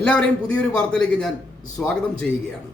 എല്ലാവരെയും പുതിയൊരു വാർത്തയിലേക്ക് ഞാൻ സ്വാഗതം ചെയ്യുകയാണ്.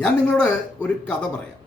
ഞാൻ നിങ്ങളോട് ഒരു കഥ പറയാം.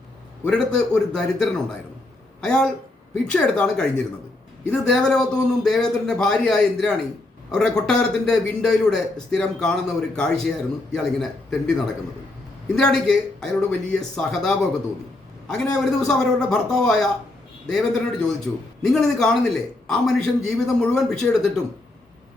ഒരിടത്ത് ഒരു ദരിദ്രനുണ്ടായിരുന്നു. അയാൾ ഭിക്ഷ എടുത്താണ് കഴിഞ്ഞിരുന്നത്. ഇത് ദേവലോകത്തു നിന്നും ദേവേന്ദ്രന്റെ ഭാര്യയായ ഇന്ദ്രാണി അവരുടെ കൊട്ടാരത്തിന്റെ വിൻഡോയിലൂടെ സ്ഥിരം കാണുന്ന ഒരു കാഴ്ചയായിരുന്നു ഇയാളിങ്ങനെ തെണ്ടി നടക്കുന്നത്. ഇന്ദ്രാണിക്ക് അയാളോട് വലിയ സഹതാപമൊക്കെ തോന്നി. അങ്ങനെ ഒരു ദിവസം അവരവരുടെ ഭർത്താവായ ദേവേന്ദ്രനോട് ചോദിച്ചു നിങ്ങളിത് കാണുന്നില്ലേ? ആ മനുഷ്യൻ ജീവിതം മുഴുവൻ ഭിക്ഷ എടുത്തിട്ടും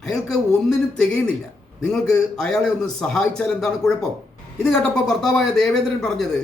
അയാൾക്ക് ഒന്നിനും തികയുന്നില്ല. നിങ്ങൾക്ക് അയാളെ ഒന്ന് സഹായിച്ചാൽ എന്താണ് കുഴപ്പം? ഇത് കേട്ടപ്പോൾ ഭർത്താവായ ദേവേന്ദ്രൻ പറഞ്ഞത്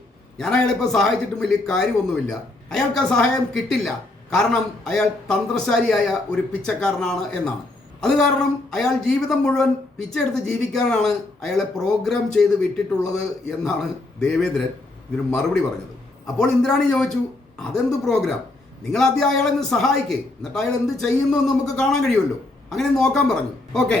ഞാൻ അയാളെ ഇപ്പോൾ സഹായിച്ചിട്ടും വലിയ കാര്യമൊന്നുമില്ല. അയാൾക്ക് ആ സഹായം കിട്ടില്ല. കാരണം അയാൾ തന്ത്രശാലിയായ ഒരു പിച്ചക്കാരനാണ് എന്നാണ്. അത് കാരണം അയാൾ ജീവിതം മുഴുവൻ പിച്ചെടുത്ത് ജീവിക്കാനാണ് അയാളെ പ്രോഗ്രാം ചെയ്ത് വിട്ടിട്ടുള്ളത് എന്നാണ് ദേവേന്ദ്രൻ ഇതിന് മറുപടി പറഞ്ഞത്. അപ്പോൾ ഇന്ദ്രാണി ചോദിച്ചു അതെന്ത് പ്രോഗ്രാം നിങ്ങൾ ആദ്യം അയാളെ സഹായിക്കേ. എന്നിട്ട് അയാൾ എന്ത് ചെയ്യുന്നു എന്ന് നമുക്ക് കാണാൻ കഴിയുമല്ലോ. അങ്ങനെ നോക്കാൻ പറഞ്ഞു. ഓക്കെ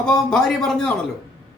അപ്പോൾ ഭാര്യ പറഞ്ഞതാണല്ലോ.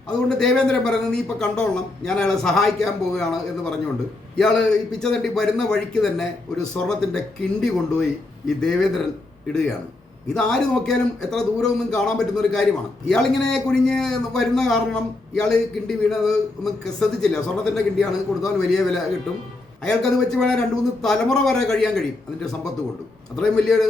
അതുകൊണ്ട് ദേവേന്ദ്രൻ പറയുന്നത് നീ ഇപ്പോൾ കണ്ടോളണം ഞാൻ അയാളെ സഹായിക്കാൻ പോവുകയാണ് എന്ന് പറഞ്ഞുകൊണ്ട് ഇയാൾ ഈ പിച്ച തട്ടി വരുന്ന വഴിക്ക് തന്നെ ഒരു സ്വർണത്തിന്റെ കിണ്ടി കൊണ്ടുപോയി ഈ ദേവേന്ദ്രൻ ഇടുകയാണ്. ഇത് ആര് നോക്കിയാലും എത്ര ദൂരമൊന്നും കാണാൻ പറ്റുന്ന ഒരു കാര്യമാണ്. ഇയാളിങ്ങനെ കുനിഞ്ഞ് വരുന്ന കാരണം ഇയാൾ കിണ്ടി വീണത് ഒന്നും ശ്രദ്ധിച്ചില്ല. സ്വർണത്തിന്റെ കിണ്ടിയാണ് കൊടുത്താൽ വലിയ വില കിട്ടും. അയാൾക്കത് വെച്ച് വേണേൽ രണ്ട് മൂന്ന് തലമുറ വരെ കഴിയാൻ കഴിയും അതിന്റെ സമ്പത്ത് കൊണ്ട്. അത്രയും വലിയൊരു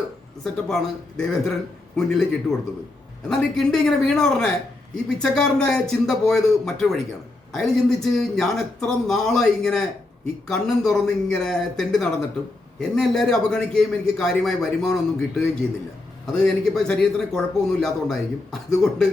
സെറ്റപ്പാണ് ദേവേന്ദ്രൻ മുന്നിലേക്ക് ഇട്ട് കൊടുത്തത് എന്നാൽ ഈ കിണ്ടി ഇങ്ങനെ വീണ ഉടനെ ഈ പിച്ചക്കാരന്റെ ചിന്ത പോയത് മറ്റൊരു വഴിക്കാണ്. അയാൾ ചിന്തിച്ച് ഞാൻ എത്ര നാളായി ഇങ്ങനെ ഈ കണ്ണും തുറന്ന് ഇങ്ങനെ തെണ്ടി നടന്നിട്ടും എന്നെ എല്ലാവരും അവഗണിക്കുകയും എനിക്ക് കാര്യമായ വരുമാനമൊന്നും കിട്ടുകയും ചെയ്യുന്നില്ല. അത് എനിക്കിപ്പോൾ ശരീരത്തിന് കുഴപ്പമൊന്നും ഇല്ലാത്തതുകൊണ്ടായിരിക്കും. അതുകൊണ്ട്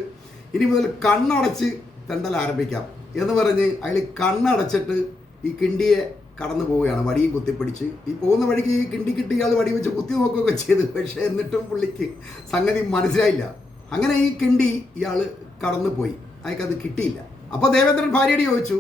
ഇനി മുതൽ കണ്ണടച്ച് തെണ്ടൽ ആരംഭിക്കാം എന്ന് പറഞ്ഞ് അയാൾ കണ്ണടച്ചിട്ട് ഈ കിണ്ടിയെ കടന്നു പോവുകയാണ്. വടിയും കുത്തിപ്പിടിച്ച്. ഈ പോകുന്ന വഴിക്ക് ഈ കിണ്ടി കിട്ടി വടി വെച്ച് കുത്തി നോക്കുകയൊക്കെ ചെയ്തു. പക്ഷേ എന്നിട്ടും പുള്ളിക്ക് സംഗതി മനസ്സിലായില്ല. അങ്ങനെ ഈ കിണ്ടി ഇയാൾ കടന്നുപോയി. അയാൾക്കത് കിട്ടിയില്ല. അപ്പോൾ ദേവേന്ദ്രൻ ഭാര്യയോട് ചോദിച്ചു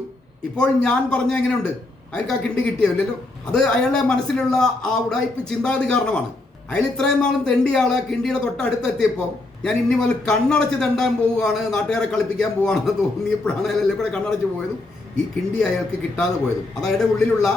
ഇപ്പോൾ ഞാൻ പറഞ്ഞ എങ്ങനെയുണ്ട്? അയാൾക്ക് ആ കിണ്ടി കിട്ടിയല്ലോ അത് അയാളുടെ മനസ്സിലുള്ള ആ ഉടായ്പ ചിന്താഗതി കാരണമാണ്. അയാൾ ഇത്രയും നാളും തെണ്ടിയാൾ കിണ്ടിയുടെ തൊട്ടടുത്തെത്തിയപ്പോൾ ഞാൻ ഇനി മുതൽ കണ്ണടച്ച് തെണ്ടാൻ പോവുകയാണ് നാട്ടുകാരെ കളിപ്പിക്കാൻ പോവുകയാണെന്ന് തോന്നിയപ്പോഴാണ് അയാൾ എല്ലാം കൂടെ കണ്ണടച്ച് പോയതും ഈ കിണ്ടി അയാൾക്ക് കിട്ടാതെ പോയതും. അത് അയാളുടെ ഉള്ളിലുള്ള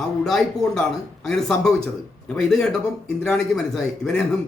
ആ ഉടായ്പ കൊണ്ടാണ് അങ്ങനെ സംഭവിച്ചത്. അപ്പോൾ ഇത് കേട്ടപ്പം ഇന്ദ്രാണിക്ക് മനസ്സിലായി ഇവനെയൊന്നും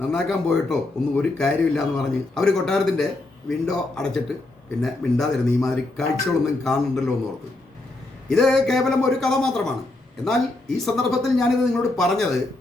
നന്നാക്കാൻ പോയിട്ടോ ഒന്നും ഒരു കാര്യമില്ല എന്ന് പറഞ്ഞ് അവർ കൊട്ടാരത്തിന്റെ വിൻഡോ അടച്ചിട്ട് പിന്നെ മിണ്ടാതിരുന്ന ഈ മാതിരി കാഴ്ചകളൊന്നും കാണണ്ടല്ലോ എന്ന് ഓർത്ത്. ഇത് കേവലം ഒരു കഥ മാത്രമാണ്. എന്നാൽ ഈ സന്ദർഭത്തിൽ ഞാനിത് നിങ്ങളോട് പറഞ്ഞത്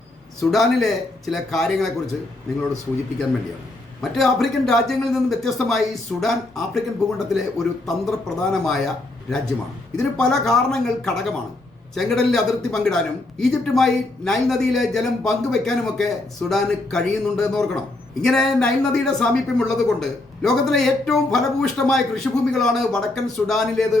സുഡാനിലെ ചില കാര്യങ്ങളെക്കുറിച്ച് നിങ്ങളോട് സൂചിപ്പിക്കാൻ വേണ്ടിയാണ്. മറ്റ് ആഫ്രിക്കൻ രാജ്യങ്ങളിൽ നിന്നും വ്യത്യസ്തമായി സുഡാൻ ആഫ്രിക്കൻ ഭൂഖണ്ഡത്തിലെ ഒരു തന്ത്രപ്രധാനമായ രാജ്യമാണ്. ഇതിന് പല കാരണങ്ങൾ ഘടകമാണ്. ചെങ്കടലിലെ അതിർത്തി പങ്കിടാനും ഈജിപ്തുമായി നൈൽ നദിയിലെ ജലം പങ്കുവെക്കാനുമൊക്കെ സുഡാന് കഴിയുന്നുണ്ട് എന്ന് ഓർക്കണം. ഇങ്ങനെ നൈൽ നദിയുടെ സാമീപ്യമുള്ളത് കൊണ്ട് ലോകത്തിലെ ഏറ്റവും ഫലഭൂഷ്ടമായ കൃഷിഭൂമികളാണ് വടക്കൻ സുഡാനിലേത്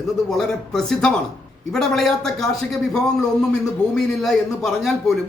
എന്നത് വളരെ പ്രസിദ്ധമാണ്. ഇവിടെ വിളയാത്ത കാർഷിക വിഭവങ്ങളൊന്നും ഇന്ന് ഭൂമിയിലില്ല എന്ന് പറഞ്ഞാൽ പോലും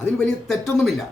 അതിൽ വലിയ തെറ്റൊന്നുമില്ല.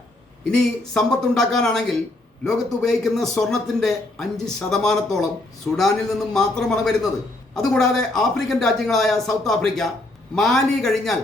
ഇനി സമ്പത്തുണ്ടാക്കാനാണെങ്കിൽ ലോകത്ത് ഉപയോഗിക്കുന്ന സ്വർണത്തിന്റെ അഞ്ച് ശതമാനത്തോളം സുഡാനിൽ നിന്നും മാത്രമാണ് വരുന്നത്. അതുകൂടാതെ ആഫ്രിക്കൻ രാജ്യങ്ങളായ സൗത്ത് ആഫ്രിക്ക മാലി കഴിഞ്ഞാൽ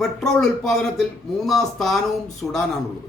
പെട്രോൾ ഉൽപ്പാദനത്തിൽ മൂന്നാം സ്ഥാനവും സുഡാനാണുള്ളത്.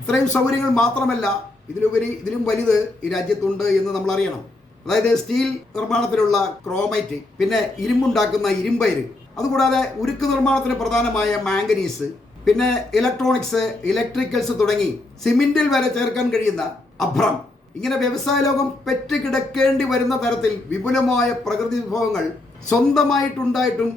ഇത്രയും സൗകര്യങ്ങൾ മാത്രമല്ല ഇതിലുപരി ഇതിലും വലുത് ഈ രാജ്യത്തുണ്ട് എന്ന് നമ്മൾ അറിയണം അതായത് സ്റ്റീൽ നിർമ്മാണത്തിലുള്ള ക്രോമൈറ്റ് പിന്നെ ഇരുമ്പുണ്ടാക്കുന്ന ഇരുമ്പയര് അതുകൂടാതെ ഉരുക്ക് നിർമ്മാണത്തിന് പ്രധാനമായ മാംഗനീസ് പിന്നെ ഇലക്ട്രോണിക്സ് ഇലക്ട്രിക്കൽസ് തുടങ്ങി സിമെന്റിൽ വരെ ചേർക്കാൻ കഴിയുന്ന അഭ്രം. ഇങ്ങനെ വ്യവസായ ലോകം പെറ്റ് കിടക്കേണ്ടി വരുന്ന തരത്തിൽ വിപുലമായ പ്രകൃതി വിഭവങ്ങൾ സ്വന്തമായിട്ടുണ്ടായിട്ടും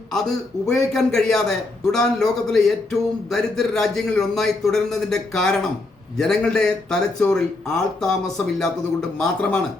അത് ഉപയോഗിക്കാൻ കഴിയാതെ തുടാൻ ലോകത്തിലെ ഏറ്റവും ദരിദ്ര രാജ്യങ്ങളിൽ ഒന്നായി തുടരുന്നതിന്റെ കാരണം ജനങ്ങളുടെ തലച്ചോറിൽ ആൾതാമസമില്ലാത്തത് കൊണ്ട് മാത്രമാണ്.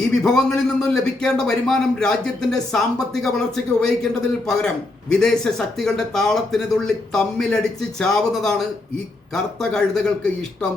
ഈ വിഭവങ്ങളിൽ നിന്നും ലഭിക്കേണ്ട വരുമാനം രാജ്യത്തിന്റെ സാമ്പത്തിക വളർച്ചയ്ക്ക് ഉപയോഗിക്കേണ്ടതിൽ പകരം വിദേശ ശക്തികളുടെ താളത്തിന് തുള്ളി തമ്മിലടിച്ച് ചാവുന്നതാണ് ഈ കറുത്ത കഴുതകൾക്ക് ഇഷ്ടം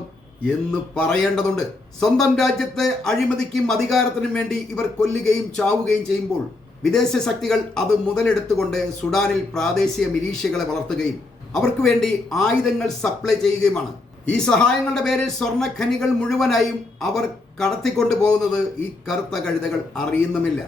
എന്ന് പറയേണ്ടതുണ്ട്. സ്വന്തം രാജ്യത്തെ അഴിമതിക്കും അധികാരത്തിനും വേണ്ടി ഇവർ കൊല്ലുകയും ചാവുകയും ചെയ്യുമ്പോൾ വിദേശ ശക്തികൾ അത് മുതലെടുത്തുകൊണ്ട് സുഡാനിൽ പ്രാദേശിക മിലീഷ്യകളെ വളർത്തുകയും അവർക്ക് വേണ്ടി ആയുധങ്ങൾ സപ്ലൈ ചെയ്യുകയുമാണ്. ഈ സഹായങ്ങളുടെ പേരിൽ സ്വർണഖനികൾ മുഴുവനായും അവർ കടത്തിക്കൊണ്ടു പോകുന്നത് ഈ കറുത്ത കഴുതകൾ അറിയുന്നുമില്ല.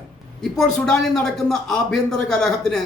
ഇപ്പോൾ സുഡാനിൽ നടക്കുന്ന ആഭ്യന്തര കലഹത്തിന്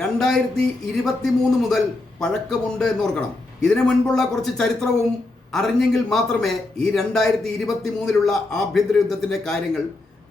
രണ്ടായിരത്തി ഇരുപത്തി മൂന്ന് മുതൽ പഴക്കമുണ്ട് എന്നോർക്കണം. ഇതിനു മുൻപുള്ള കുറച്ച് ചരിത്രവും അറിഞ്ഞെങ്കിൽ മാത്രമേ ഈ രണ്ടായിരത്തി ഇരുപത്തി മൂന്നിലുള്ള ആഭ്യന്തര യുദ്ധത്തിന്റെ കാര്യങ്ങൾ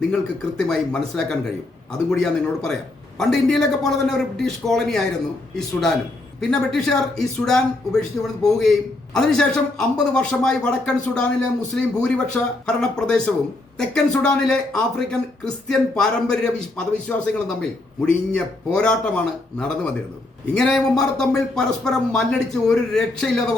നിങ്ങൾക്ക് കൃത്യമായി മനസ്സിലാക്കാൻ കഴിയും. അതും കൂടി ഞാൻ നിങ്ങളോട് പറയാം. പണ്ട് ഇന്ത്യയിലൊക്കെ പോലെ തന്നെ ഒരു ബ്രിട്ടീഷ് കോളനി ആയിരുന്നു ഈ സുഡാനും. പിന്നെ ബ്രിട്ടീഷുകാർ ഈ സുഡാൻ ഉപേക്ഷിച്ച് ഇവിടെ പോവുകയും അതിനുശേഷം അമ്പത് വർഷമായി വടക്കൻ സുഡാനിലെ മുസ്ലിം ഭൂരിപക്ഷ ഭരണപ്രദേശവും തെക്കൻ സുഡാനിലെ ആഫ്രിക്കൻ ക്രിസ്ത്യൻ പാരമ്പര്യ മതവിശ്വാസികളും തമ്മിൽ മുടിഞ്ഞ പോരാട്ടമാണ് നടന്നു വന്നിരുന്നത്. ഇങ്ങനെ ഇവന്മാർ തമ്മിൽ പരസ്പരം മല്ലടിച്ച് ഒരു രക്ഷയില്ലാതെ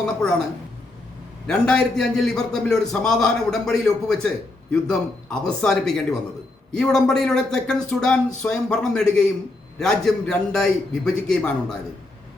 വന്നപ്പോഴാണ് രണ്ടായിരത്തി അഞ്ചിൽ ഇവർ തമ്മിൽ ഒരു സമാധാന ഉടമ്പടിയിൽ ഒപ്പുവെച്ച് യുദ്ധം അവസാനിപ്പിക്കേണ്ടി വന്നത്. ഈ ഉടമ്പടിയിലൂടെ തെക്കൻ സുഡാൻ സ്വയംഭരണം നേടുകയും രാജ്യം രണ്ടായി വിഭജിക്കുകയുമാണ് ഉണ്ടായത്.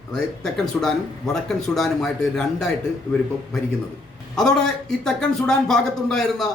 അതായത് തെക്കൻ സുഡാനും വടക്കൻ സുഡാനുമായിട്ട് രണ്ടായിട്ട് ഇവരിപ്പോൾ ഭരിക്കുന്നത്. അതോടെ ഈ തെക്കൻ സുഡാൻ ഭാഗത്തുണ്ടായിരുന്ന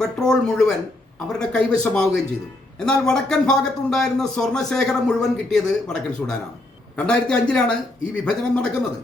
പെട്രോൾ മുഴുവൻ അവരുടെ കൈവശമാവുകയും ചെയ്തു. എന്നാൽ വടക്കൻ ഭാഗത്തുണ്ടായിരുന്ന സ്വർണശേഖരം മുഴുവൻ കിട്ടിയത് വടക്കൻ സുഡാനാണ്. രണ്ടായിരത്തി അഞ്ചിലാണ് ഈ വിഭജനം നടക്കുന്നത്.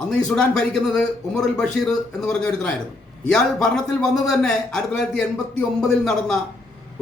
അന്ന് ഈ സുഡാൻ ഭരിക്കുന്നത് ഉമറുൽ ബഷീർ എന്ന് പറഞ്ഞ ഒരുത്തനായിരുന്നു. ഇയാൾ ഭരണത്തിൽ വന്നത് തന്നെ ആയിരത്തി തൊള്ളായിരത്തി എൺപത്തി ഒമ്പതിൽ നടന്ന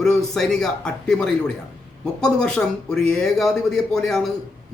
ഒരു സൈനിക അട്ടിമറിയിലൂടെയാണ്. മുപ്പത് വർഷം ഒരു ഏകാധിപതിയെ പോലെയാണ്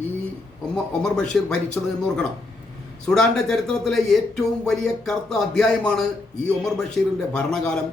ഈ ഒമ ഒമർ ബഷീർ ഭരിച്ചത് എന്ന് ഓർക്കണം സുഡാന്റെ ചരിത്രത്തിലെ ഏറ്റവും വലിയ കറുത്ത അധ്യായമാണ് ഈ ഒമർ ബഷീറിന്റെ ഭരണകാലം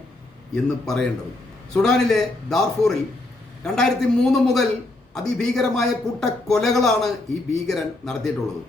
എന്ന് പറയേണ്ടത്. സുഡാനിലെ ദാർഫൂറിൽ രണ്ടായിരത്തി മൂന്ന് മുതൽ അതിഭീകരമായ കൂട്ടക്കൊലകളാണ് ഈ ഭീകരൻ നടത്തിയിട്ടുള്ളത്.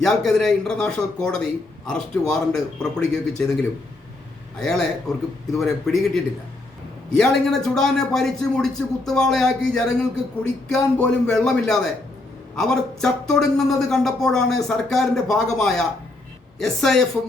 ഇയാൾക്കെതിരെ ഇന്റർനാഷണൽ കോടതി അറസ്റ്റ് വാറണ്ട് പുറപ്പെടുവിക്കുകയൊക്കെ ചെയ്തെങ്കിലും അയാളെ അവർക്ക് ഇതുവരെ പിടികിട്ടിയിട്ടില്ല. ഇയാളിങ്ങനെ ചുടാനെ പരിച്ച് മുടിച്ച് കുത്തുവാളയാക്കി ജനങ്ങൾക്ക് കുടിക്കാൻ പോലും വെള്ളമില്ലാതെ അവർ ചത്തൊടുങ്ങുന്നത് കണ്ടപ്പോഴാണ് സർക്കാരിന്റെ ഭാഗമായ എസ് ഐ എഫും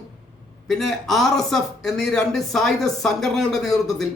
പിന്നെ ആർ എസ് എഫ് എന്നീ രണ്ട് സായുധ സംഘടനകളുടെ നേതൃത്വത്തിൽ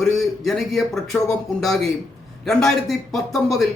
ഒരു ജനകീയ പ്രക്ഷോഭം ഉണ്ടാകുകയും രണ്ടായിരത്തി പത്തൊമ്പതിൽ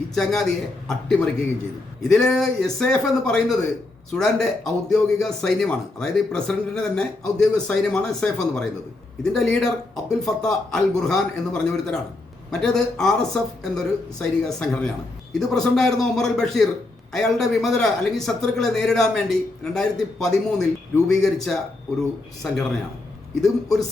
ഈ ചങ്ങാതിയെ അട്ടിമറിക്കുകയും ചെയ്തു. ഇതിൽ എസ് ഐ എഫ് എന്ന് പറയുന്നത് സുഡാന്റെ ഔദ്യോഗിക സൈന്യമാണ്. അതായത് ഈ പ്രസിഡന്റിന്റെ തന്നെ ഔദ്യോഗിക സൈന്യമാണ് എസ് എഫ് എന്ന് പറയുന്നത്. ഇതിന്റെ leader Abdel Fattah al Burhan എന്ന് പറഞ്ഞ ഒരുത്തരാണ്. മറ്റേത് ആർ എസ് എഫ് എന്നൊരു സൈനിക സംഘടനയാണ്. ഇത് പ്രസിഡന്റായിരുന്ന ഒമർ അൽ ബഷീർ. അയാളുടെ വിമതര അല്ലെങ്കിൽ ശത്രുക്കളെ നേരിടാൻ വേണ്ടി രണ്ടായിരത്തി പതിമൂന്നിൽ രൂപീകരിച്ച ഒരു സംഘടനയാണ്. ഇതും ഒരു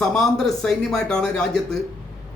സമാന്തര സൈന്യമായിട്ടാണ് രാജ്യത്ത്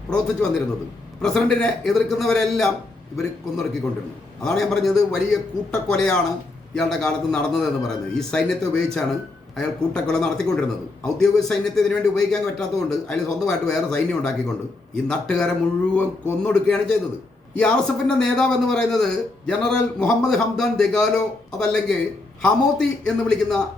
പ്രവർത്തിച്ചു വന്നിരുന്നത്. പ്രസിഡന്റിനെ എതിർക്കുന്നവരെല്ലാം ഇവർ കൊന്നിറക്കിക്കൊണ്ടിരുന്നു അതാണ് ഞാൻ പറഞ്ഞത് വലിയ കൂട്ടക്കൊലയാണ് ഇയാളുടെ കാലത്ത് നടന്നത് എന്ന് പറയുന്നത്. ഈ സൈന്യത്തെ ഉപയോഗിച്ചാണ് അയാൾ കൂട്ടക്കൊല നടത്തിക്കൊണ്ടിരുന്നത്. ഔദ്യോഗിക സൈന്യത്തെ ഇതിനു വേണ്ടി ഉപയോഗിക്കാൻ പറ്റാത്തതുകൊണ്ട് അയാൾ സ്വന്തമായിട്ട് വേറെ സൈന്യം ഉണ്ടാക്കിക്കൊണ്ട് ഈ നാട്ടുകാരെ മുഴുവൻ കൊന്നൊടുക്കുകയാണ് ചെയ്തത്. ഈ ആർ എസ് എഫിന്റെ നേതാവ് എന്ന് പറയുന്നത് ജനറൽ മുഹമ്മദ് ഹംദാൻ ദഗാലോ അതല്ലെങ്കിൽ ഹമോത്തി എന്ന് വിളിക്കുന്ന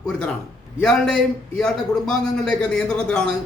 ഒരുത്തനാണ്. ഇയാളുടെയും ഇയാളുടെ കുടുംബാംഗങ്ങളുടെയൊക്കെ നിയന്ത്രണത്തിലാണ്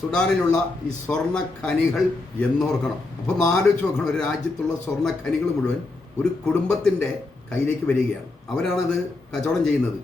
സുഡാനിലുള്ള ഈ സ്വർണ ഖനികൾ എന്നോർക്കണം. അപ്പം ആലോചിച്ച് നോക്കണം. ഒരു രാജ്യത്തുള്ള സ്വർണ ഖനികൾ മുഴുവൻ ഒരു കുടുംബത്തിന്റെ കയ്യിലേക്ക് വരികയാണ്. അവരാണത് കച്ചവടം ചെയ്യുന്നത്.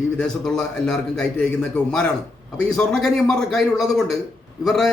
ഈ വിദേശത്തുള്ള എല്ലാവർക്കും കയറ്റി അയക്കുന്നൊക്കെ ഉമ്മാരാണ്. അപ്പോൾ ഈ സ്വർണക്കനി ഉമ്മാരുടെ കയ്യിലുള്ളത് കൊണ്ട് ഇവരുടെ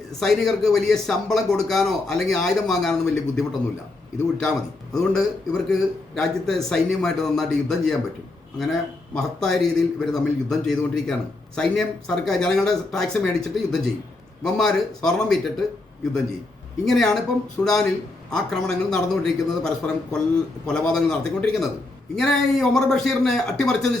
സൈനികർക്ക് വലിയ ശമ്പളം കൊടുക്കാനോ അല്ലെങ്കിൽ ആയുധം വാങ്ങാനൊന്നും വലിയ ബുദ്ധിമുട്ടൊന്നുമില്ല. ഇത് വിട്ടാൽ മതി. അതുകൊണ്ട് ഇവർക്ക് രാജ്യത്തെ സൈന്യമായിട്ട് നന്നായിട്ട് യുദ്ധം ചെയ്യാൻ പറ്റും. അങ്ങനെ മഹത്തായ രീതിയിൽ ഇവർ തമ്മിൽ യുദ്ധം ചെയ്തുകൊണ്ടിരിക്കുകയാണ്. സൈന്യം സർക്കാർ ജനങ്ങളുടെ ടാക്സ് മേടിച്ചിട്ട് യുദ്ധം ചെയ്യും. ഇവന്മാർ സ്വർണം വിറ്റിട്ട് യുദ്ധം ചെയ്യും. ഇങ്ങനെയാണ് ഇപ്പം സുഡാനിൽ ആക്രമണങ്ങൾ നടന്നുകൊണ്ടിരിക്കുന്നത് പരസ്പരം കൊൽ കൊലപാതകങ്ങൾ നടത്തിക്കൊണ്ടിരിക്കുന്നത്. ഇങ്ങനെ ഈ ഒമർ ബഷീറിനെ അട്ടിമറിച്ചതിന്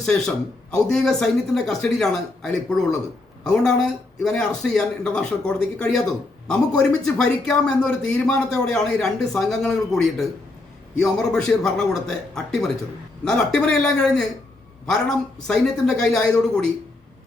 ശേഷം ഔദ്യോഗിക സൈന്യത്തിന്റെ കസ്റ്റഡിയിലാണ് അയാൾ ഇപ്പോഴും ഉള്ളത്. അതുകൊണ്ടാണ് ഇവനെ അറസ്റ്റ് ചെയ്യാൻ ഇന്റർനാഷണൽ കോടതിക്ക് കഴിയാത്തത്. നമുക്ക് ഒരുമിച്ച് ഭരിക്കാം എന്നൊരു തീരുമാനത്തോടെയാണ് ഈ രണ്ട് സംഘങ്ങളും കൂടിയിട്ട് ഈ ഒമർ ബഷീർ ഭരണകൂടത്തെ അട്ടിമറിച്ചത്. എന്നാൽ അട്ടിമറിയെല്ലാം കഴിഞ്ഞ് ഭരണം സൈന്യത്തിന്റെ കയ്യിലായതോടുകൂടി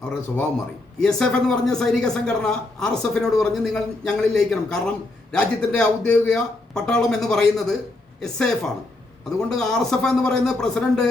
അവരുടെ സ്വഭാവം മാറി. എസ് എഫ് എന്ന് പറഞ്ഞ സൈനിക സംഘടന ആർ എസ് എഫിനോട് പറഞ്ഞ് നിങ്ങൾ ഞങ്ങളിൽ ലയിക്കണം. കാരണം രാജ്യത്തിന്റെ ഔദ്യോഗിക പട്ടാളം എന്ന് പറയുന്നത് എസ് എഫ് ആണ്. അതുകൊണ്ട് ആർ എസ് എഫ് എന്ന് പറയുന്ന പ്രസിഡന്റ്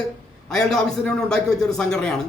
അയാളുടെ ആവശ്യത്തിന് വേണ്ടി ഉണ്ടാക്കി വെച്ച ഒരു സംഘടനയാണ്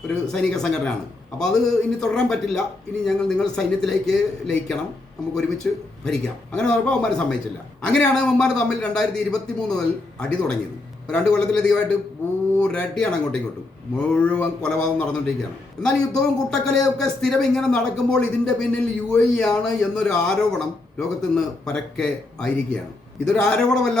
ഒരു സൈനിക സംഘടനയാണ്. അപ്പോൾ അത് ഇനി തുടരാൻ പറ്റില്ല. ഇനി ഞങ്ങൾ നിങ്ങൾ സൈന്യത്തിലേക്ക് ലയിക്കണം. നമുക്ക് ഒരുമിച്ച് ഭരിക്കാം. അങ്ങനെ പറഞ്ഞപ്പോൾ അവന്മാർ സമ്മതിച്ചില്ല. അങ്ങനെയാണ് അവന്മാർ തമ്മിൽ രണ്ടായിരത്തി ഇരുപത്തി മൂന്ന് മുതൽ അടി തുടങ്ങിയത്. രണ്ട് കൊല്ലത്തിലധികമായിട്ട് പൂരട്ടിയാണ് അങ്ങോട്ടും ഇങ്ങോട്ടും മുഴുവൻ കൊലപാതകം നടന്നുകൊണ്ടിരിക്കുകയാണ് എന്നാൽ യുദ്ധവും കുട്ടക്കലയും ഒക്കെ സ്ഥിരം ഇങ്ങനെ നടക്കുമ്പോൾ ഇതിന്റെ പിന്നിൽ യു എ ആണ് എന്നൊരു ആരോപണം ലോകത്ത് നിന്ന് പരക്കെ ആയിരിക്കുകയാണ്. ഇതൊരു ആരോപണമല്ല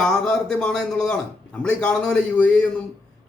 യാഥാർത്ഥ്യമാണ് എന്നുള്ളതാണ്. നമ്മൾ ഈ കാണുന്ന പോലെ യു എ ഒന്നും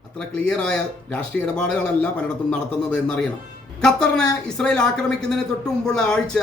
അത്ര ക്ലിയറായ രാഷ്ട്രീയ ഇടപാടുകളല്ല പലയിടത്തും നടത്തുന്നത് എന്നറിയണം. ഖത്തറിനെ ഇസ്രായേൽ ആക്രമിക്കുന്നതിന് തൊട്ടു മുമ്പുള്ള ആഴ്ച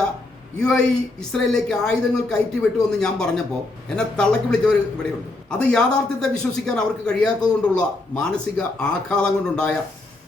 യു ഐ ഇസ്രായേലിലേക്ക് ആയുധങ്ങൾ കയറ്റി വിട്ടുവെന്ന് ഞാൻ പറഞ്ഞപ്പോൾ എന്നെ തള്ളക്കി വിളിച്ചവർ ഇവിടെയുണ്ട്. അത് യാഥാർത്ഥ്യത്തെ വിശ്വസിക്കാൻ അവർക്ക് കഴിയാത്തതുകൊണ്ടുള്ള മാനസിക ആഘാതം കൊണ്ടുണ്ടായ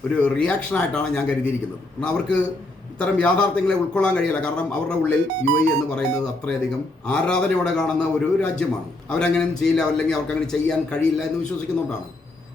ഒരു റിയാക്ഷനായിട്ടാണ് ഞാൻ കരുതിയിരിക്കുന്നത്. കാരണം അവർക്ക് ഇത്തരം യാഥാർത്ഥ്യങ്ങളെ ഉൾക്കൊള്ളാൻ കഴിയില്ല. കാരണം അവരുടെ ഉള്ളിൽ യു എ എന്ന് പറയുന്നത് അത്രയധികം ആരാധനയോടെ കാണുന്ന ഒരു രാജ്യമാണ്. അവരങ്ങനെ ചെയ്യില്ല അല്ലെങ്കിൽ അവർക്ക് അങ്ങനെ ചെയ്യാൻ കഴിയില്ല എന്ന് വിശ്വസിക്കുന്നുകൊണ്ടാണ്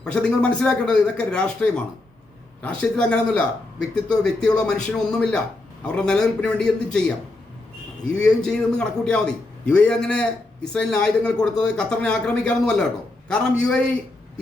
പക്ഷേ നിങ്ങൾ മനസ്സിലാക്കേണ്ടത് ഇതൊക്കെ രാഷ്ട്രീയമാണ്. രാഷ്ട്രീയത്തിൽ അങ്ങനെയൊന്നുമില്ല. വ്യക്തിത്വ വ്യക്തികളോ മനുഷ്യനോ ഒന്നുമില്ല. അവരുടെ നിലനിൽപ്പിന് വേണ്ടി എന്തും ചെയ്യാം. യു എയും ചെയ്തെന്ന് കണക്കൂട്ടിയാൽ മതി. യു എ അങ്ങനെ ഇസ്രായേലിന് ആയുധങ്ങൾ കൊടുത്തത് ഖത്തറിനെ ആക്രമിക്കാനൊന്നുമല്ല കേട്ടോ. കാരണം യു എ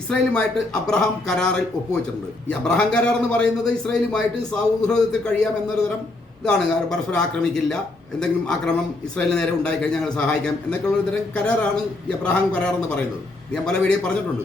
ഇസ്രായേലുമായിട്ട് അബ്രഹാം കരാറിൽ ഒപ്പുവെച്ചിട്ടുണ്ട്. ഈ അബ്രഹാം കരാർ എന്ന് പറയുന്നത് ഇസ്രായേലുമായിട്ട് സൗഹൃദത്തിൽ കഴിയാം എന്നൊരു തരം ഇതാണ്. പരസ്പരം ആക്രമിക്കില്ല. എന്തെങ്കിലും ആക്രമണം ഇസ്രായേലിന് നേരെ ഉണ്ടായിക്കഴിഞ്ഞാൽ ഞങ്ങൾ സഹായിക്കാം എന്നൊക്കെയുള്ള ഒരു തരം കരാറാണ് ഈ അബ്രഹാം കരാർ എന്ന് പറയുന്നത്. ഞാൻ പല വീഡിയോ പറഞ്ഞിട്ടുണ്ട്.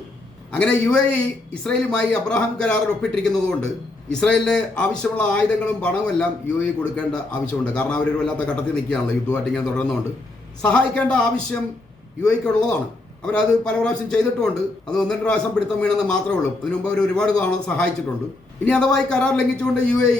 അങ്ങനെ യു എ ഇ ഇസ്രായേലുമായി അബ്രഹാം കരാറിൽ ഒപ്പിട്ടിരിക്കുന്നതുകൊണ്ട് ഇസ്രായേലിന് ആവശ്യമുള്ള ആയുധങ്ങളും പണവും എല്ലാം യു എ കൊടുക്കേണ്ട ആവശ്യമുണ്ട്. കാരണം അവരൊരു വല്ലാത്ത ഘട്ടത്തിൽ നിൽക്കുകയാണല്ലോ. യുദ്ധമായിട്ട് ഇങ്ങനെ തുടരുന്നതുകൊണ്ട്. സഹായിക്കേണ്ട ആവശ്യം യു എക്ക് ഉള്ളതാണ് അവരത് പല പ്രാവശ്യം ചെയ്തിട്ടുമുണ്ട്. അത് ഒന്നിട്ട് പ്രാവശ്യം പിടുത്തം വീണെന്ന് മാത്രമേ ഉള്ളൂ. അതിനു മുമ്പ് അവർ ഒരുപാട് തവണ സഹായിച്ചിട്ടുണ്ട്. ഇനി അഥവാ ഈ കരാർ ലംഘിച്ചുകൊണ്ട് യു എ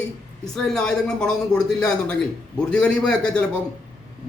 ഇസ്രായേലിന് ആയുധങ്ങളും പണമൊന്നും കൊടുത്തില്ല എന്നുണ്ടെങ്കിൽ ബുർജ് ഖലീഫയൊക്കെ ചിലപ്പം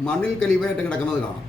മണ്ണിൽ ഖലീഫയായിട്ട് കിടക്കുന്നത് കാണാം.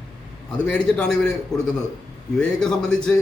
അത് മേടിച്ചിട്ടാണ് ഇവർ കൊടുക്കുന്നത്. യു എയൊക്കെ സംബന്ധിച്ച്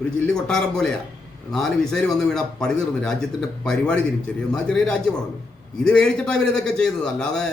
ഒരു ജില്ല കൊട്ടാരം പോലെയാണ് നാല് മിസൈൽ വന്ന് വീണാൽ പടി തീർന്ന്. രാജ്യത്തിന്റെ പരിപാടി തിരിച്ചറിയും എന്നാൽ ചെറിയ രാജ്യമാണല്ലോ. ഇത് മേടിച്ചിട്ടാണ് ഇവരിതൊക്കെ ചെയ്തത് അല്ലാതെ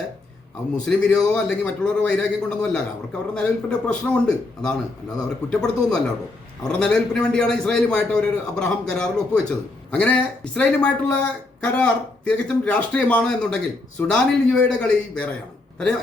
അവ മുസ്ലിം വിരോധമോ അല്ലെങ്കിൽ മറ്റുള്ളവരുടെ വൈരാഗ്യം കൊണ്ടൊന്നുമല്ല. അവർക്ക് അവരുടെ നിലനിൽപ്പിന്റെ പ്രശ്നമുണ്ട്. അതാണ്. അല്ലാതെ അവരെ കുറ്റപ്പെടുത്തുമൊന്നുമല്ല കേട്ടോ. അവരുടെ നിലനിൽപ്പിന് വേണ്ടിയാണ് ഇസ്രായേലുമായിട്ട് അവർ അബ്രഹാം കരാറിൽ ഒപ്പുവെച്ചത്. അങ്ങനെ ഇസ്രായേലുമായിട്ടുള്ള കരാർ തികച്ചും രാഷ്ട്രീയമാണ് എന്നുണ്ടെങ്കിൽ സുഡാനിൽ യുഎയുടെ കളി വേറെയാണ്.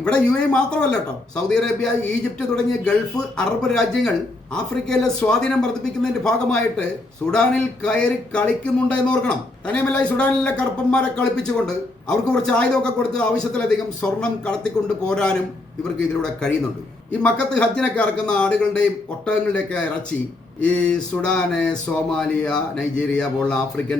ഇവിടെ യു എ മാത്രമല്ല കേട്ടോ സൗദി അറേബ്യ ഈജിപ്റ്റ് തുടങ്ങിയ ഗൾഫ് അറബ് രാജ്യങ്ങൾ ആഫ്രിക്കയിലെ സ്വാധീനം വർദ്ധിപ്പിക്കുന്നതിന്റെ ഭാഗമായിട്ട് സുഡാനിൽ കയറി കളിക്കുന്നുണ്ട് എന്ന് ഓർക്കണം. തന്നെയുമല്ല ഈ സുഡാനിലെ കറുപ്പന്മാരെ കളിപ്പിച്ചുകൊണ്ട് അവർക്ക് കുറച്ച് ആയുധമൊക്കെ കൊടുത്ത് ആവശ്യത്തിലധികം സ്വർണം കടത്തിക്കൊണ്ട് പോരാനും ഇവർക്ക് ഇതിലൂടെ കഴിയുന്നുണ്ട്. ഈ മക്കത്ത് ഹജ്ജിനൊക്കെ ഇറക്കുന്ന ആടുകളുടെയും ഒട്ടകങ്ങളുടെയൊക്കെ ഇറച്ചി ഈ സുഡാന് സോമാലിയ നൈജീരിയ പോലുള്ള ആഫ്രിക്കൻ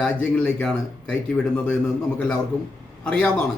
രാജ്യങ്ങളിലേക്കാണ് കയറ്റി വിടുന്നത് എന്ന് നമുക്കെല്ലാവർക്കും അറിയാവുന്നതാണ്.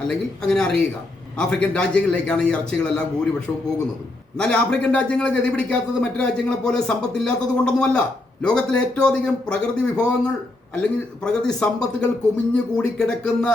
അല്ലെങ്കിൽ അങ്ങനെ അറിയുക. ആഫ്രിക്കൻ രാജ്യങ്ങളിലേക്കാണ് ഈ ഇറച്ചികളെല്ലാം ഭൂരിപക്ഷവും പോകുന്നത്. എന്നാൽ ആഫ്രിക്കൻ രാജ്യങ്ങൾ ഗതി പിടിക്കാത്തത് മറ്റു രാജ്യങ്ങളെ പോലെ സമ്പത്തില്ലാത്തത് കൊണ്ടൊന്നുമല്ല. ലോകത്തിലെ ഏറ്റവും അധികം പ്രകൃതി വിഭവങ്ങൾ അല്ലെങ്കിൽ പ്രകൃതി സമ്പത്തുകൾ കുമിഞ്ഞു കൂടി കിടക്കുന്ന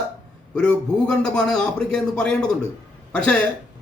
ഒരു ഭൂഖണ്ഡമാണ് ആഫ്രിക്ക എന്ന് പറയേണ്ടതുണ്ട്. പക്ഷേ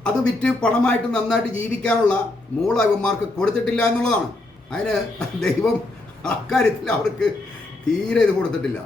അത് വിറ്റ് പണമായിട്ട് നന്നായിട്ട് ജീവിക്കാനുള്ള മൂള ഇവന്മാർക്ക് കൊടുത്തിട്ടില്ല എന്നുള്ളതാണ്. അതിന് ദൈവം അക്കാര്യത്തിൽ അവർക്ക് തീരെ ഇത് കൊടുത്തിട്ടില്ല.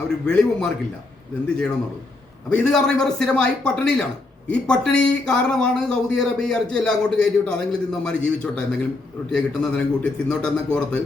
അവർ വെളിവന്മാർക്കില്ല ഇതെന്ത് ചെയ്യണമെന്നുള്ളത് അപ്പോൾ ഇത് കാരണം ഇവർ സ്ഥിരമായി പട്ടിണിയിലാണ്. ഈ പട്ടിണി കാരണമാണ് സൗദി അറേബ്യ ഇറച്ചി എല്ലാം അങ്ങോട്ട് കയറ്റി അതെങ്കിലും തിന്നന്മാർ ജീവിച്ചോട്ടെ? എന്തെങ്കിലും റൊട്ടിയെ കിട്ടുന്നതിനും കൂട്ടി തിന്നോട്ടെ എന്നൊക്കെ ഓർത്ത്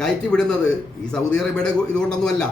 കയറ്റി വിടുന്നത് ഈ സൗദി അറേബ്യയുടെ ഇതുകൊണ്ടൊന്നുമല്ല.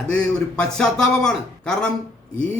അത് ഒരു പശ്ചാത്താപമാണ്. കാരണം ഈ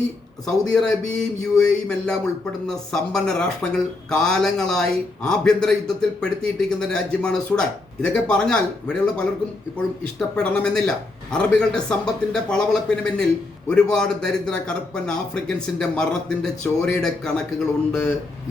സൗദി അറേബ്യയും യു എയും എല്ലാം ഉൾപ്പെടുന്ന സമ്പന്ന രാഷ്ട്രങ്ങൾ കാലങ്ങളായി ആഭ്യന്തര യുദ്ധത്തിൽ പെടുത്തിയിട്ടിരിക്കുന്ന രാജ്യമാണ് സുഡാൻ. ഇതൊക്കെ പറഞ്ഞാൽ ഇവിടെയുള്ള പലർക്കും ഇപ്പോഴും ഇഷ്ടപ്പെടണമെന്നില്ല. അറബികളുടെ സമ്പത്തിന്റെ പളവളപ്പിന് പിന്നിൽ ഒരുപാട് ദരിദ്ര കറുപ്പൻ ആഫ്രിക്കൻസിന്റെ മരണത്തിന്റെ ചോരയുടെ കണക്കുകളുണ്ട്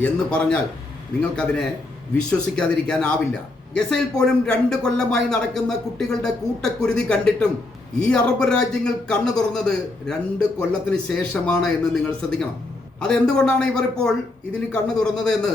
എന്ന് പറഞ്ഞാൽ നിങ്ങൾക്കതിനെ വിശ്വസിക്കാതിരിക്കാനാവില്ല. ഗസയിൽ പോലും രണ്ട് കൊല്ലമായി നടക്കുന്ന കുട്ടികളുടെ കൂട്ടക്കുരുതി കണ്ടിട്ടും ഈ അറബ് രാജ്യങ്ങൾ കണ്ണു തുറന്നത് രണ്ട് കൊല്ലത്തിന് ശേഷമാണ് എന്ന് നിങ്ങൾ ശ്രദ്ധിക്കണം. അതെന്തുകൊണ്ടാണ് ഇവർ ഇപ്പോൾ ഇതിന് കണ്ണു തുറന്നത് എന്ന്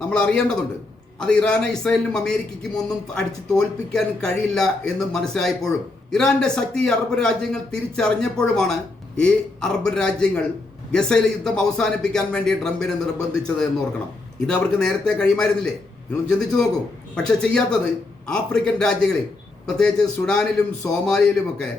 നമ്മൾ അറിയേണ്ടതുണ്ട്. അത് ഇറാനെ ഇസ്രായേലിനും അമേരിക്കയ്ക്കും ഒന്നും അടിച്ച് തോൽപ്പിക്കാൻ കഴിയില്ല എന്ന് മനസ്സിലായപ്പോഴും. ഇറാന്റെ ശക്തി അറബ് രാജ്യങ്ങൾ തിരിച്ചറിഞ്ഞപ്പോഴുമാണ് ഈ അറബ് രാജ്യങ്ങൾ ഗസയിലെ യുദ്ധം അവസാനിപ്പിക്കാൻ വേണ്ടി ട്രംപിനെ നിർബന്ധിച്ചത് എന്ന് ഓർക്കണം. ഇത് അവർക്ക് നേരത്തെ കഴിയുമായിരുന്നില്ലേ? നിങ്ങൾ ചിന്തിച്ചു നോക്കൂ. പക്ഷെ ചെയ്യാത്തത് ആഫ്രിക്കൻ രാജ്യങ്ങളിൽ പ്രത്യേകിച്ച് സുഡാനിലും സോമാലിയയിലുമൊക്കെ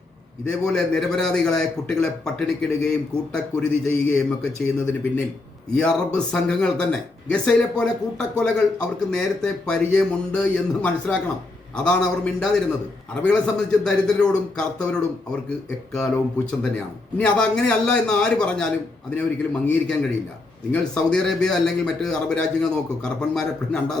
ഇതേപോലെ നിരപരാധികളെ കുട്ടികളെ പട്ടിണിക്കിടുകയും കൂട്ടക്കുരുതി ചെയ്യുകയും ഒക്കെ ചെയ്യുന്നതിന് പിന്നിൽ ഈ അറബ് സംഘങ്ങൾ തന്നെ. ഗസയിലെ പോലെ കൂട്ടക്കൊലകൾ അവർക്ക് നേരത്തെ പരിചയമുണ്ട് എന്ന് മനസ്സിലാക്കണം. അതാണ് അവർ മിണ്ടാതിരുന്നത്. അറബികളെ സംബന്ധിച്ച് ദരിദ്രരോടും കറുത്തവരോടും അവർക്ക് എക്കാലവും പുച്ഛം തന്നെയാണ്. ഇനി അതങ്ങനെയല്ല എന്ന് ആര് പറഞ്ഞാലും അതിനെ ഒരിക്കലും അംഗീകരിക്കാൻ കഴിയില്ല. നിങ്ങൾ സൗദി അറേബ്യ അല്ലെങ്കിൽ മറ്റ് അറബ് രാജ്യങ്ങൾ നോക്കൂ. കറുപ്പന്മാരെപ്പോഴും രണ്ടാം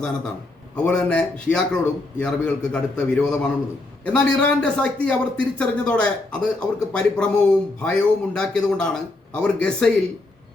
സ്ഥാനത്താണ്. അതുപോലെ തന്നെ ഷിയാക്കളോടും ഈ അറബികൾക്ക് കടുത്ത വിരോധമാണുള്ളത്. എന്നാൽ ഇറാന്റെ ശക്തി അവർ തിരിച്ചറിഞ്ഞതോടെ അത് അവർക്ക് പരിഭ്രമവും ഭയവും ഉണ്ടാക്കിയത് കൊണ്ടാണ് അവർ ഗസയിൽ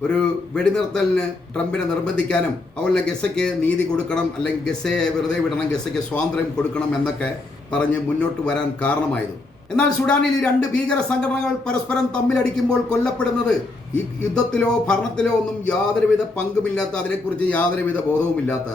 ഒരു വെടിനിർത്തലിന് ട്രംപിനെ നിർബന്ധിക്കാനും അതുപോലെ ഗസയ്ക്ക് നീതി കൊടുക്കണം അല്ലെങ്കിൽ ഗസയെ വെറുതെ വിടണം ഗസയ്ക്ക് സ്വാതന്ത്ര്യം കൊടുക്കണം എന്നൊക്കെ പറഞ്ഞ് മുന്നോട്ട് വരാൻ കാരണമായത്. എന്നാൽ സുഡാനിൽ രണ്ട് ഭീകര സംഘടനകൾ പരസ്പരം തമ്മിലടിക്കുമ്പോൾ കൊല്ലപ്പെടുന്നത് ഈ യുദ്ധത്തിലോ ഭരണത്തിലോ ഒന്നും യാതൊരുവിധ പങ്കുമില്ലാത്ത അതിനെക്കുറിച്ച് യാതൊരുവിധ ബോധവുമില്ലാത്ത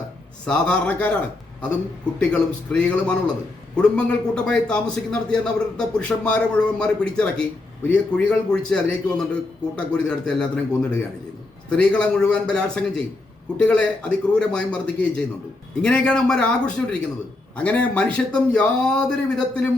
സാധാരണക്കാരാണ്. അതും കുട്ടികളും സ്ത്രീകളുമാണുള്ളത്. കുടുംബങ്ങൾ കൂട്ടമായി താമസിക്കുന്നിടത്ത് ചെന്ന് അവരുടെ പുരുഷന്മാരെ മുഴുവന്മാരെ പിടിച്ചിറക്കി. വലിയ കുഴികൾ കുഴിച്ച് അതിലേക്ക് വന്നിട്ട് കൂട്ടക്കുരുതി നടത്തി എല്ലാത്തിനും കൊന്നിടുകയാണ് ചെയ്യുന്നത്. സ്ത്രീകളെ മുഴുവൻ ബലാത്സംഗം ചെയ്യും. കുട്ടികളെ അതിക്രൂരമായി മർദ്ദിക്കുകയും ചെയ്യുന്നുണ്ട്. ഇങ്ങനെയൊക്കെയാണ് അമ്മമാർ ആഘോഷിച്ചുകൊണ്ടിരിക്കുന്നത്. അങ്ങനെ മനുഷ്യത്വം യാതൊരു വിധത്തിലും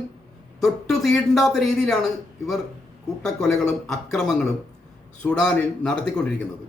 തൊട്ടു തീണ്ടാത്ത രീതിയിലാണ് ഇവർ കൂട്ടക്കൊലകളും അക്രമങ്ങളും സുഡാനിൽ നടത്തിക്കൊണ്ടിരിക്കുന്നത്.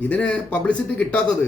ഇതിന് പബ്ലിസിറ്റി കിട്ടാത്തത്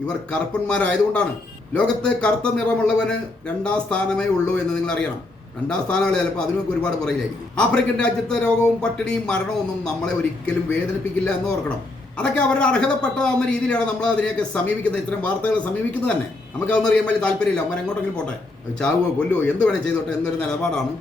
ഇവർ കറുപ്പന്മാരായതുകൊണ്ടാണ്. ലോകത്ത് കറുത്ത നിറമുള്ളവന് രണ്ടാം സ്ഥാനമേ ഉള്ളൂ എന്ന് നിങ്ങൾ അറിയണം. രണ്ടാം സ്ഥാനങ്ങൾ ചിലപ്പോൾ അതിനൊക്കെ ഒരുപാട് പുറകിലായിരിക്കും. ആഫ്രിക്കൻ രാജ്യത്തെ രോഗവും പട്ടിണിയും മരണവും നമ്മളെ ഒരിക്കലും വേദനിപ്പിക്കില്ല എന്ന് ഓർക്കണം. അതൊക്കെ അവരുടെ അർഹതപ്പെട്ടതാകുന്ന രീതിയിലാണ് നമ്മൾ അതിനെയൊക്കെ സമീപിക്കുന്നത്. ഇത്തരം വാർത്തകളെ സമീപിക്കുന്നത് തന്നെ. നമുക്കതൊന്നും അറിയാൻ വലിയ താല്പര്യമില്ല. അവൻ എങ്ങോട്ടെങ്കിലും പോട്ടെ. ചാവുകയോ കൊല്ലുവോ എന്ത് വേണേൽ ചെയ്തോട്ടെ എന്നൊരു നിലപാടാണ്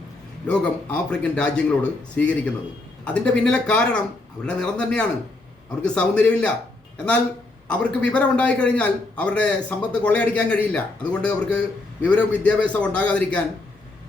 ലോകം ആഫ്രിക്കൻ രാജ്യങ്ങളോട് സ്വീകരിക്കുന്നത്. അതിന്റെ പിന്നിലെ കാരണം അവരുടെ നിറം തന്നെയാണ്. അവർക്ക് സൗന്ദര്യമില്ല. എന്നാൽ അവർക്ക് വിവരം ഉണ്ടായി കഴിഞ്ഞാൽ അവരുടെ സമ്പത്ത് കൊള്ളയടിക്കാൻ കഴിയില്ല. അതുകൊണ്ട് അവർക്ക് വിവരവും വിദ്യാഭ്യാസവും ഉണ്ടാകാതിരിക്കാൻ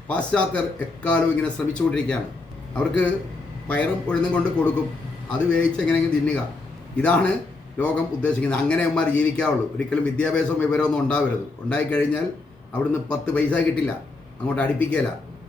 പാശ്ചാത്യർ എക്കാലവും ഇങ്ങനെ ശ്രമിച്ചുകൊണ്ടിരിക്കുകയാണ്. അവർക്ക് പയറും ഉഴുന്നും കൊണ്ട് കൊടുക്കും. അത് വേവിച്ച് എങ്ങനെയെങ്കിലും തിന്നുക? ഇതാണ് ലോകം ഉദ്ദേശിക്കുന്നത്. അങ്ങനെ അവന്മാർ ജീവിക്കാവുള്ളൂ. ഒരിക്കലും വിദ്യാഭ്യാസവും വിവരമൊന്നും ഉണ്ടാവരുത്. ഉണ്ടായിക്കഴിഞ്ഞാൽ അവിടുന്ന് പത്ത് പൈസ കിട്ടില്ല. അങ്ങോട്ട് അടുപ്പിക്കില്ല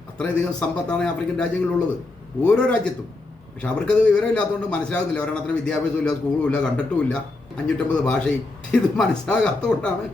അത്രയധികം സമ്പത്താണ് ആഫ്രിക്കൻ രാജ്യങ്ങളിലുള്ളത്. ഓരോ രാജ്യത്തും. പക്ഷെ അവർക്കത് വിവരമില്ലാത്തതുകൊണ്ട് മനസ്സിലാകുന്നില്ല. ഒരെണ്ണത്തിന് വിദ്യാഭ്യാസവും ഇല്ല സ്കൂളും ഇല്ല കണ്ടിട്ടുമില്ല. അഞ്ഞൂറ്റമ്പത് ഭാഷയും ഇത് മനസ്സിലാകാത്തതുകൊണ്ടാണ്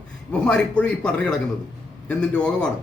ഇപ്പോഴും ഈ പടറി കിടക്കുന്നത്. എന്നും രോഗമാണ്.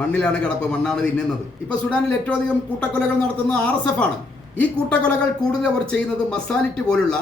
മണ്ണിലാണ് കിടപ്പ് മണ്ണാണ് തിന്നുന്നത്. ഇപ്പൊ സുഡാനിൽ ഏറ്റവും അധികം കൂട്ടക്കൊലകൾ നടത്തുന്ന ആർ എസ് എഫ് ആണ്. ഈ കൂട്ടക്കൊലകൾ കൂടുതൽ അവർ ചെയ്യുന്നത് മസാലിറ്റ് പോലുള്ള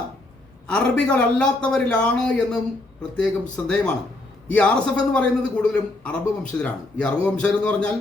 അറബികളല്ലാത്തവരിലാണ് എന്നും പ്രത്യേകം ശ്രദ്ധേയമാണ്. ഈ ആർ എസ് എഫ് എന്ന് പറയുന്നത് കൂടുതലും അറബ് വംശജരാണ്. ഈ അറബ് വംശജരെന്ന് പറഞ്ഞാൽ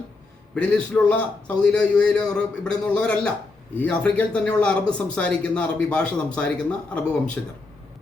മിഡിൽ ഈസ്റ്റിലുള്ള സൗദിയിലോ യു എയിലോ ഇവിടെ നിന്നുള്ളവരല്ല ഈ ആഫ്രിക്കയിൽ തന്നെയുള്ള അറബ് സംസാരിക്കുന്ന അറബി ഭാഷ സംസാരിക്കുന്ന അറബ് വംശജർ.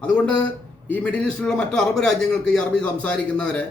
അതുകൊണ്ട് ഈ മിഡിൽ ഈസ്റ്റിലുള്ള മറ്റു അറബ് രാജ്യങ്ങൾക്ക് ഈ അറബി സംസാരിക്കുന്നവരെ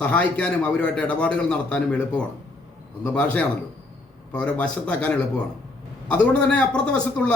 സഹായിക്കാനും അവരുമായിട്ട് ഇടപാടുകൾ നടത്താനും എളുപ്പമാണ്. ഒന്ന് ഭാഷയാണല്ലോ. അപ്പോൾ അവരെ വശത്താക്കാൻ എളുപ്പമാണ്. അതുകൊണ്ട് തന്നെ അപ്പുറത്തെ വശത്തുള്ള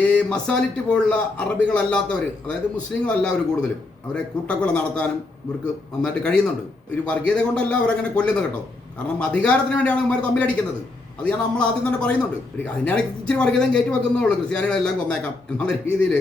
ഈ മസാലിറ്റി പോലുള്ള അറബികളല്ലാത്തവർ അതായത് മുസ്ലിങ്ങളല്ല അവർ കൂടുതലും അവരെ കൂട്ടക്കൊല നടത്താനും ഇവർക്ക് നന്നായിട്ട് കഴിയുന്നുണ്ട്. ഒരു വർഗീയത കൊണ്ടല്ല അവരങ്ങനെ കൊല്ലുന്നത് കേട്ടോ. കാരണം അധികാരത്തിന് വേണ്ടിയാണ് ഇവർ തമ്മിലടിക്കുന്നത്. അത് ഞാൻ നമ്മൾ ആദ്യം തന്നെ പറയുന്നുണ്ട്. ഒരു അതിനാണ് ഇച്ചിരി വർഗീയതയും കയറ്റി വെക്കുന്നേ ഉള്ളൂ. ക്രിസ്ത്യാനികളെല്ലാം കൊന്നേക്കാം എന്നുള്ള രീതിയിൽ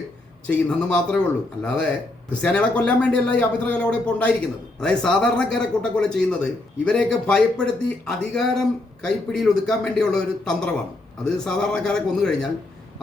ചെയ്യുന്നെന്ന് മാത്രമേ ഉള്ളൂ. അല്ലാതെ ക്രിസ്ത്യാനികളെ കൊല്ലാൻ വേണ്ടിയല്ല ഈ അഭിത്രകല അവിടെ ഇപ്പോൾ ഉണ്ടായിരിക്കുന്നത്. അതായത് സാധാരണക്കാരെ കൂട്ടക്കൊല ചെയ്യുന്നത് ഇവരെയൊക്കെ ഭയപ്പെടുത്തി അധികാരം കൈപ്പിടിയിൽ ഒതുക്കാൻ വേണ്ടിയുള്ള ഒരു തന്ത്രമാണ്. അത് സാധാരണക്കാരെ കൊന്നു കഴിഞ്ഞാൽ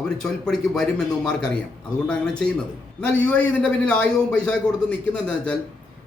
അവർ ചൊൽപ്പടിക്ക് വരുമെന്ന് ഉമ്മാർക്കറിയാം. അതുകൊണ്ടാണ് അങ്ങനെ ചെയ്യുന്നത്. എന്നാൽ യു എ ഇതിന്റെ പിന്നിൽ ആയുധവും പൈസ കൊടുത്ത് നിൽക്കുന്നത് എന്താ വെച്ചാൽ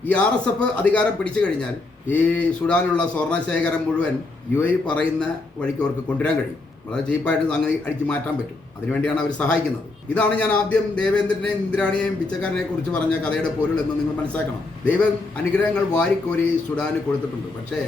ഈ ആർ എസ് എഫ് അധികാരം പിടിച്ചു കഴിഞ്ഞാൽ ഈ സുഡാനിലുള്ള സ്വർണശേഖരം മുഴുവൻ യു എ പറയുന്ന വഴിക്ക് അവർക്ക് കൊണ്ടുവരാൻ കഴിയും. വളരെ ചീപ്പായിട്ട് അങ്ങനെ അടിച്ചു മാറ്റാൻ പറ്റും. അതിനുവേണ്ടിയാണ് അവർ സഹായിക്കുന്നത്. ഇതാണ് ഞാൻ ആദ്യം ദേവേന്ദ്രനെയും ഇന്ദ്രാണിയെയും പിച്ചക്കാരനെ കുറിച്ച് പറഞ്ഞ കഥയുടെ പൊരുൾ എന്ന് നിങ്ങൾ മനസ്സിലാക്കണം. ദൈവം അനുഗ്രഹങ്ങൾ വാരിക്കോരി സുഡാന് കൊടുത്തിട്ടുണ്ട്. പക്ഷേ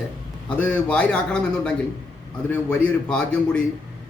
അത് വായിലാക്കണം എന്നുണ്ടെങ്കിൽ അതിന് വലിയൊരു ഭാഗ്യം കൂടി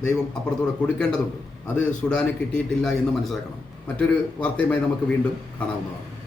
ദൈവം അപ്പുറത്തൂടെ കൊടുക്കേണ്ടതുണ്ട്. അത് സുഡാന് കിട്ടിയിട്ടില്ല എന്ന് മനസ്സിലാക്കണം. മറ്റൊരു വാർത്തയുമായി നമുക്ക് വീണ്ടും കാണാവുന്നതാണ്.